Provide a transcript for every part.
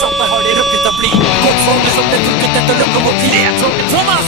Sammen har de rukket å bli Gåsholder som ble trukket etter lokomotivet. Thomas!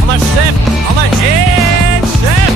Han er sjef! Han er helt sjef!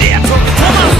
Det er Tony Thomas!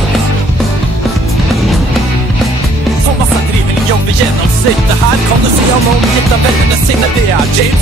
Thomas er driver jobber gjennom gjennomsnittet Her kan du si han omgitt av vennene sine Det er James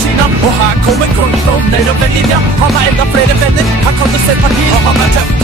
Sheeran. Og her kommer Gordon nedover linja. Han har enda flere venner. Her kan du se partiet, og han er tøff.